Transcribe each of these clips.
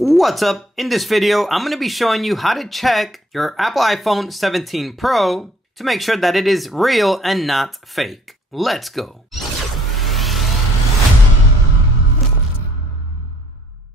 What's up? In this video, I'm going to be showing you how to check your Apple iPhone 17 Pro to make sure that it is real and not fake. Let's go.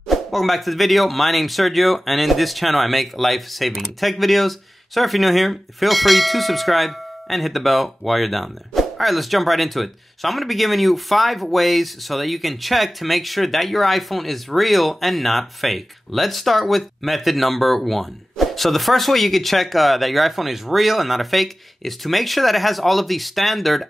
Welcome back to the video. My name's Sergio, and in this channel, I make life-saving tech videos. So if you're new here, feel free to subscribe and hit the bell while you're down there. All right, let's jump right into it. So I'm going to be giving you five ways so that you can check to make sure that your iPhone is real and not fake. Let's start with method number one. So the first way you could check uh, that your iPhone is real and not a fake is to make sure that it has all of the standard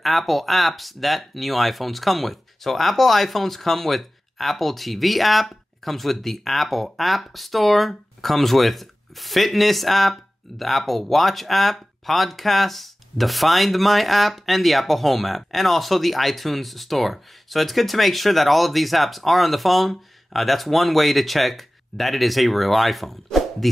Apple apps that new iPhones come with. So Apple iPhones come with Apple TV app, comes with the Apple App Store, comes with Fitness app, the Apple Watch app, podcasts, the Find My app, and the Apple Home app, and also the iTunes Store. So it's good to make sure that all of these apps are on the phone. Uh, that's one way to check that it is a real iPhone. The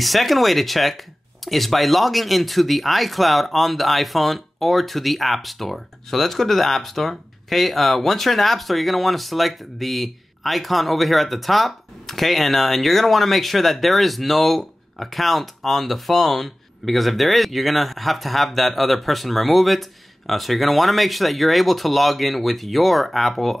second way to check is by logging into the iCloud on the iPhone or to the App Store. So let's go to the App Store. Okay, uh, once you're in the App Store, you're gonna wanna select the icon over here at the top. Okay, and, uh, and you're gonna wanna make sure that there is no account on the phone because if there is, you're gonna have to have that other person remove it. Uh, so you're gonna wanna make sure that you're able to log in with your Apple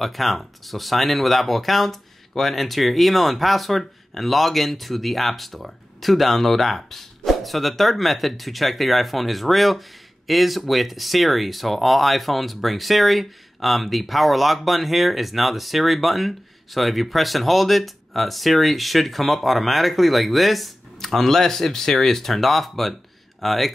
account. So sign in with Apple account, go ahead and enter your email and password and log in to the App Store to download apps. So the third method to check that your iPhone is real is with Siri. So all iPhones bring Siri. Um, the power lock button here is now the Siri button. So if you press and hold it, uh, Siri should come up automatically like this, unless if Siri is turned off, but uh, it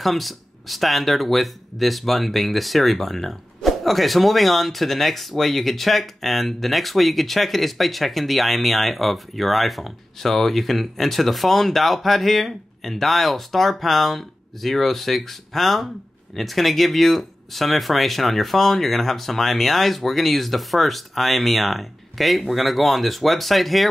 comes standard with this button being the Siri button now. Okay, so moving on to the next way you could check, and the next way you could check it is by checking the IMEI of your iPhone. So you can enter the phone dial pad here and dial star pound zero six pound, and it's gonna give you some information on your phone. You're gonna have some IMEIs. We're gonna use the first IMEI. Okay, we're gonna go on this website here,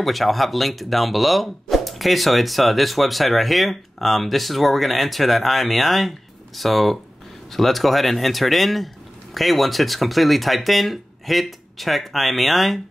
which I'll have linked down below. Okay, so it's uh, this website right here. Um, this is where we're gonna enter that IMEI. So, so let's go ahead and enter it in. Okay, once it's completely typed in, hit check IMEI.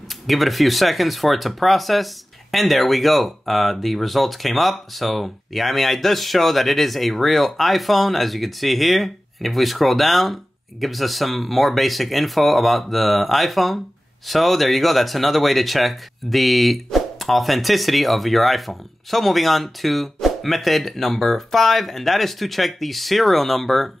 Give it a few seconds for it to process. And there we go. Uh, the results came up. So the IMEI does show that it is a real iPhone, as you can see here. And if we scroll down, it gives us some more basic info about the iPhone. So there you go. That's another way to check the authenticity of your iPhone. So moving on to method number five, and that is to check the serial number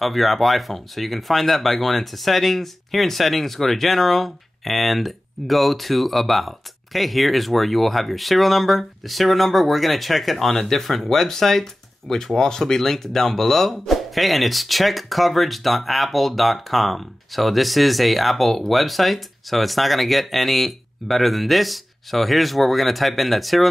of your Apple iPhone. So you can find that by going into settings. Here in settings, go to general and go to about. Okay, here is where you will have your serial number. The serial number, we're gonna check it on a different website, which will also be linked down below. Okay, and it's checkcoverage.apple.com. So this is a Apple website, so it's not gonna get any better than this. So here's where we're gonna type in that serial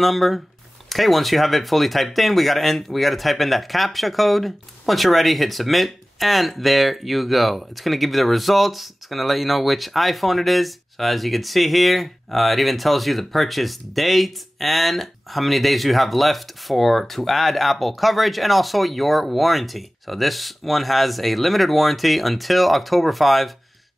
number. Okay, once you have it fully typed in, we gotta end, we gotta type in that CAPTCHA code. Once you're ready, hit submit. And there you go. It's gonna give you the results. It's gonna let you know which iPhone it is. So as you can see here, uh, it even tells you the purchase date and how many days you have left for to add Apple coverage and also your warranty. So this one has a limited warranty until October 5,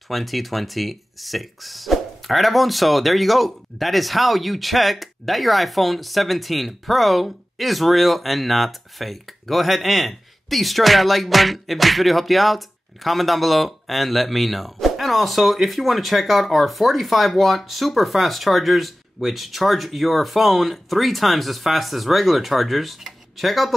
2026. All right, everyone. So there you go. That is how you check that your iPhone 17 Pro is real and not fake. Go ahead and destroy that like button if this video helped you out. Comment down below and let me know. And also, if you want to check out our 45 watt super fast chargers, which charge your phone three times as fast as regular chargers, check out the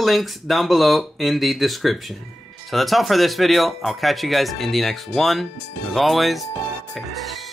links down below in the description. So that's all for this video. I'll catch you guys in the next one. As always, peace.